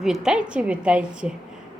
Witajcie, witajcie,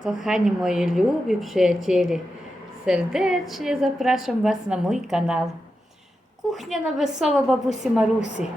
kochani mої любі приятелі. Сердечно запрошую вас на мій канал. Кухня на весело бабусі Марусі.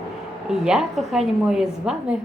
І я, кохані мої, з вами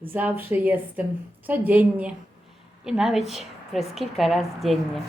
завжди єстем щоденно і навіть през кілька разів денно.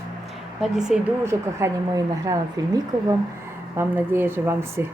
Надіюся, дуже, кохані мої, награла фільміку вам. Вам надію, що вам всі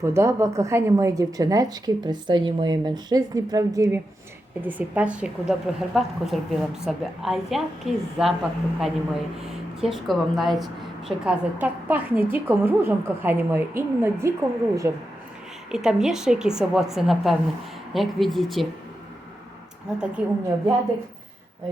подоба. Кохані мої дівчинечки, пристойні мої меншизні правдиві. Десь пащику добру гарбатку зробила б собі. А який запах, кохані мої. Тяжко вам навіть приказати. Так пахне диком ружем, кохані мої, іменно диком ружем. І там є ще якісь овоці, напевно, як видите. Ну, такий умний обідик.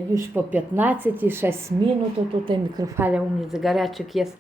Już po 15, 6 minut, to tutaj mikrofala u mnie zagareczek jest.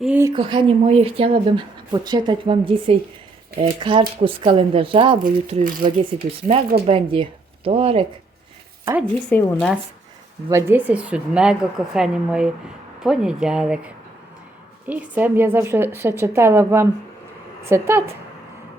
I kochani moje, chciałabym poczytać Wam dzisiaj e, kartku z kalendarza, bo jutro już 28 będzie wtorek, a dzisiaj u nas 27, kochani moje, poniedziałek. I chcę, ja zawsze przeczytała Wam cytat,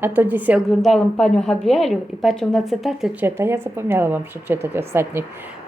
a to dzisiaj oglądałam panią Gabrielu i patrzę na cytaty czyta. Ja zapomniałam przeczytać ostatnich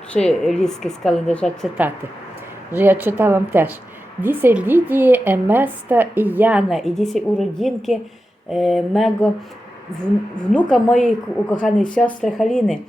trzy listki z kalendarza cytaty, że ja czytałam też. Dzisiaj Lidii, Emesta i Jana i dzisiaj urodzinki e, E, mego wnuka mojej ukochanej siostry Haliny.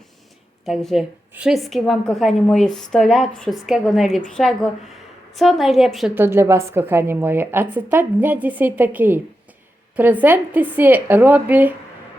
Także wszystkim Wam, kochani moje, 100 lat, wszystkiego najlepszego. Co najlepsze to dla Was, kochani moje. A cytat dnia dzisiaj taki. Prezenty się robi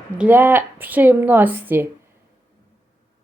dla przyjemności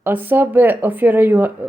osoby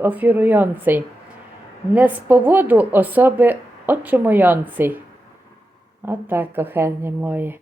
ofiarującej, nie z powodu osoby otrzymującej. O tak, kochanie moje.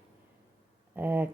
E,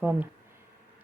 von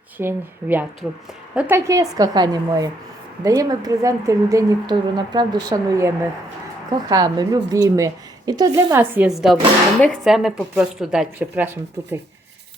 Cień wiatru. No tak jest, kochanie moje. Dajemy prezenty ludyni, którą naprawdę szanujemy, kochamy, lubimy. I to dla nas jest dobre, bo my chcemy po prostu dać. Przepraszam, tutaj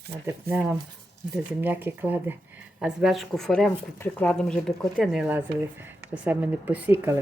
nadepnęłam, де земляки кладе, а зверху форемку прикладом, щоб коти не лазили, часами не посікали.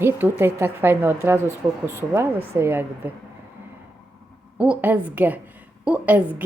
І тут і так файно одразу сфокусувалося, якби. УСГ. УСГ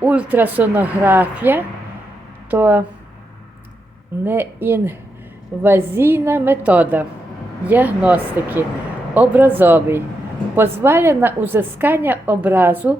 ультрасонографія то неінвазійна метода діагностики образовий. Позволяє на узискання образу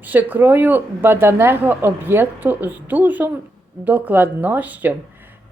przykroju badanego obiektu z dużą dokładnością,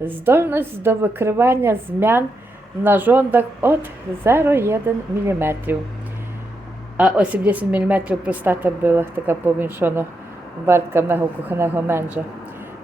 zdolność do wykrywania zmian w narządach od 0,1 mm. A 80 mm prostata była taka powiększona Bartka mego kochanego męża.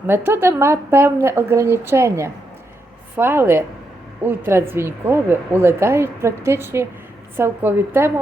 Metoda ma pewne ograniczenia. Fale ultradźwiękowe ulegają praktycznie całkowitemu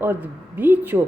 odbiciu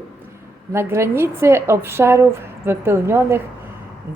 na granicy obszarów wypełnionych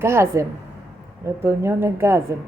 gazem, wypełnionych gazem,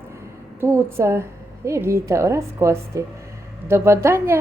płuca, jelita oraz kości. Do badania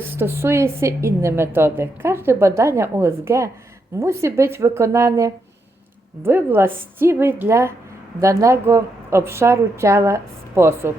stosuje się inne metody. Każde badanie USG musi być wykonane we właściwy dla danego obszaru ciała sposób,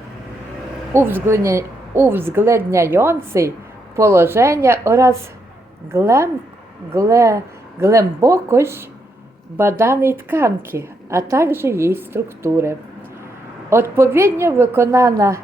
uwzględnia- uwzględniający położenie oraz глем, гле, глибокость баданої тканки, а також її структури. Відповідно виконана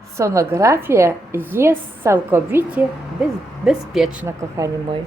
ультрасонографія є цілковіті без, безпечна, кохані мої.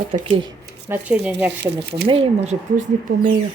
Отакий начиння ніяк ще не помиє, може пізні помиє.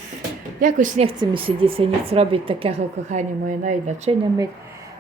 Якось не хоче ми сидіти ніц робить такого, кохані мої, навіть начиння мить.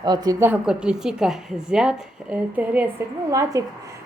От одного котлетіка зяд е, тигресик, ну латик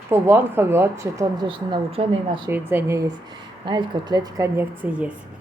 powąchał oczy, to on też nauczony nasze jedzenie jest. Nawet kotletka nie chce jeść.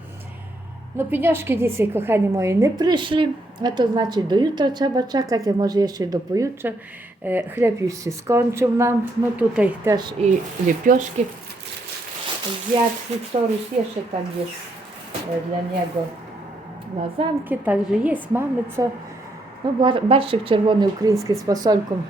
A to znaczy do jutra trzeba czekać, a może jeszcze do pojutrze. E, Chleb już się skończył nam, no tutaj też i lepioszki zjadł Wiktoruś, jeszcze tam jest e, dla niego lazanki, także jest, mamy co. No bar- barszczyk czerwony ukraiński z fasolką,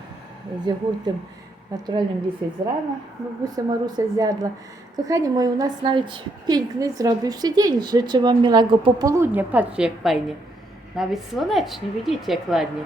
z jogurtem натуральним лісі з рана, бабуся Маруся з'ядла. Кохані мої, у нас навіть piękny зробивши день. Życzę вам miłego popołudnia. Patrzcie, jak fajnie. Nawet słonecznie, widzicie, jak ładnie.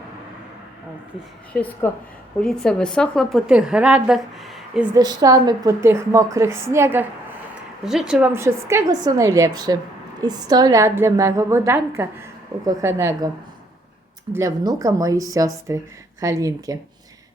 От, Wszystko, ulica wysохła po tych gradach i z deszczami, po tych mokrych śniegach. Życzę Wam wszystkiego, co najlepsze. I 100 lat dla mego Bodanka ukochanego, dla wnuka mojej siostry Halinki.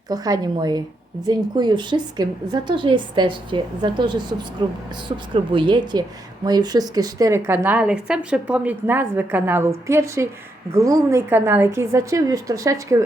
Kochani moi, Dziękuję wszystkim za to, że jesteście, za to, że subskrub, subskrybujecie moje wszystkie cztery kanały. Chcę przypomnieć nazwy kanałów. Pierwszy, główny kanał, jaki zaczął już troszeczkę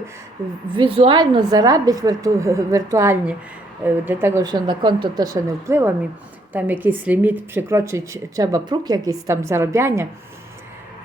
wizualno zarabiać wirtu, wirtualnie, e, dlatego że na konto też nie wpływa mi. Tam jakiś limit przekroczyć trzeba próg jakiś tam zarabiania.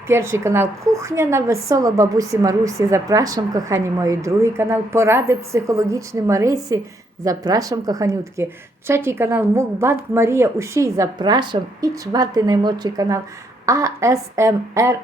Перший канал Кухня на весело бабусі Марусі. Запрашам, кохані мої. Другий канал Поради психологічні Марисі. Запрашам, коханютки. Третій канал Мукбанк Марія Ушій. Запрашам. І четвертий наймолодший канал АСМР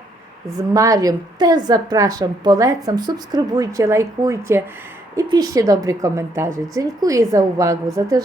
з Марієм. Теж запрашам. Полецам, субскрибуйте, лайкуйте. І пишіть добрі коментарі. Дякую за увагу, за те,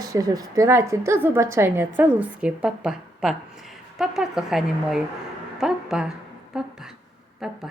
що że wspieracie. Do zobaczenia. Caluski. Papa. Pa. Papa, kochani moi. Papa, papa, papa.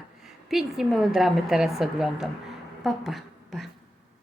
Pięknie melodramy teraz oglądam. Papa.